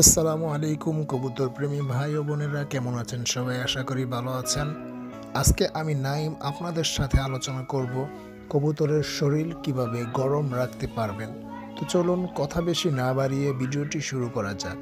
আসসালামু আলাইকুম কবুতর প্রেমী ভাই ও বোনেরা, কেমন আছেন? সবাই আশা করি ভালো আছেন। আজকে আমি নাইম আপনাদের সাথে আলোচনা করব কবুতরের শরীর কীভাবে গরম রাখতে পারবেন। তো চলুন কথা বেশি না বাড়িয়ে ভিডিওটি শুরু করা যাক।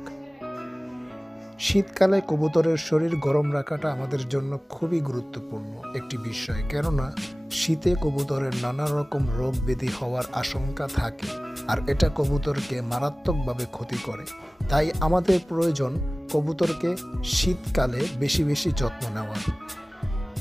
শীতকালে কবুতরের শরীর গরম রাখাটা আমাদের জন্য খুবই গুরুত্বপূর্ণ একটি বিষয়। কেননা, শীতে কবুতরের নানা রকম রোগ ব্যাধি হওয়ার আশঙ্কা থাকে, আর এটা কবুতরকে মারাত্মকভাবে ক্ষতি করে। তাই আমাদের প্রয়োজন কবুতরকে শীতকালে বেশি বেশি যত্ন নেওয়ার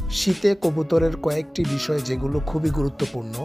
শীতে কবুতরের কয়েকটি বিষয় যেগুলো খুবই গুরুত্বপূর্ণ।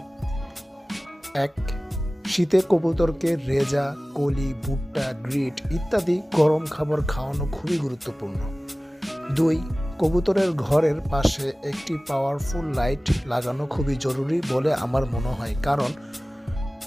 এক শীতে কবুতরকে রেজা, কলি, ভুট্টা, গ্রিট ইত্যাদি গরম খাবার খাওয়ানো খুবই গুরুত্বপূর্ণ। দুই, কবুতরের ঘরের পাশে একটি পাওয়ারফুল লাইট লাগানো খুবই জরুরি বলে আমার মনে হয়। কারণ,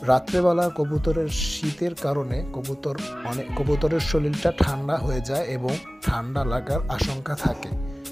রাত্রেবেলা কবুতরের শীতের কারণে কবুতর অনেক কবুতরের শরীরটা ঠান্ডা হয়ে যায় এবং ঠান্ডা লাগার আশঙ্কা থাকে।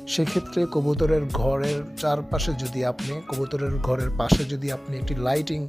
সেক্ষেত্রে কবুতরের ঘরের চারপাশে যদি আপনি কবুতরের ঘরের পাশে যদি আপনি একটি লাইটিং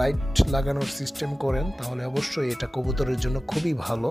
লাইট লাগানোর সিস্টেম করেন, তাহলে অবশ্যই এটা কবুতরের জন্য খুবই ভালো।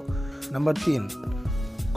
নাম্বার তিন,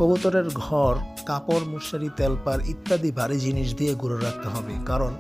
কবুতরের ঘর, কাপড়, মশারি, তেলপার ইত্যাদি ভারী জিনিস দিয়ে ঘুরে রাখতে হবে। কারণ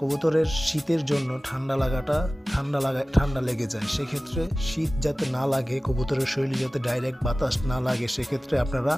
কবুতরের শীতের জন্য ঠান্ডা লাগাটা ঠান্ডা লাগা, ঠান্ডা লেগে যায়। সেক্ষেত্রে শীত যাতে না লাগে, কবুতরের শৈলী যাতে ডাইরেক্ট বাতাস না লাগে, সেক্ষেত্রে আপনারা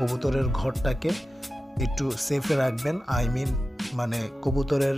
কবুতরের ঘরটাকে একটু সেফে রাখবেন। আই মিন মানে কবুতরের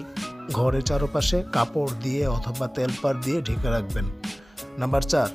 ঘরের চারপাশে কাপড় দিয়ে অথবা তেলপার দিয়ে ঢেকে রাখবেন। নাম্বার চার,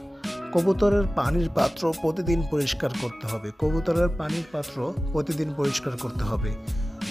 কবুতরের পানির পাত্র প্রতিদিন পরিষ্কার করতে হবে। কবুতরের পানির পাত্র প্রতিদিন পরিষ্কার করতে হবে।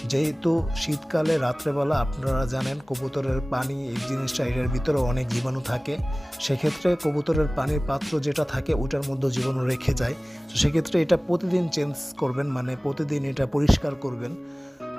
যেহেতু শীতকালে রাত্রেবেলা আপনারা জানেন, কবুতরের পানি এই জিনিসটা এটার ভিতরে অনেক জীবাণু থাকে। সেক্ষেত্রে কবুতরের পানির পাত্র যেটা থাকে ওটার মধ্যে জীবাণু রেখে যায়। তো সেক্ষেত্রে এটা প্রতিদিন চেঞ্জ করবেন মানে প্রতিদিন এটা পরিষ্কার করবেন।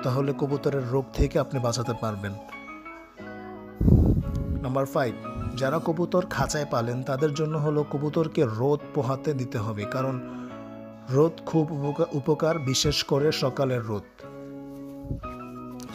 তাহলে কবুতরের রোগ থেকে আপনি বাঁচাতে পারবেন। নাম্বার ফাইভ যারা কবুতর খাঁচায় পালেন, তাদের জন্য হলো কবুতরকে রোদ পোহাতে দিতে হবে, কারণ রোদ খুব উপকার, বিশেষ করে সকালের রোদ।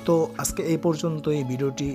তো আজকে এই পর্যন্ত এই ভিডিওটি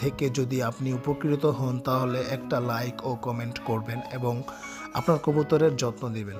থেকে যদি আপনি উপকৃত হন, তাহলে একটা লাইক ও কমেন্ট করবেন এবং আপনার কবুতরের যত্ন নেবেন।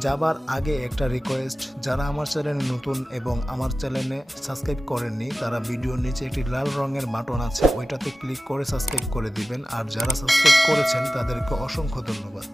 যাবার আগে একটা রিকোয়েস্ট যারা আমার চ্যানেলে নতুন এবং আমার চ্যানেলে সাবস্ক্রাইব করেননি, তারা ভিডিওর নিচে একটি লাল রঙের বাটন আছে, ওইটাতে ক্লিক করে সাবস্ক্রাইব করে দিবেন। আর যারা সাবস্ক্রাইব করেছেন, তাদেরকে অসংখ্য ধন্যবাদ।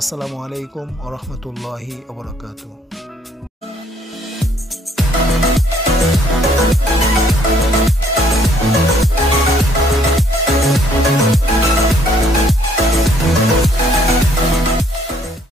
আসসালামু আলাইকুম আ রহমতুল্লাহি